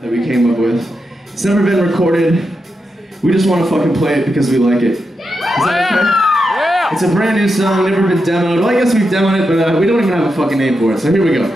that we came up with. It's never been recorded. We just want to fucking play it because we like it. that oh, okay? It's a brand new song, never been demoed. Well, I guess we've demoed it, but uh, we don't even have a fucking name for it. So here we go.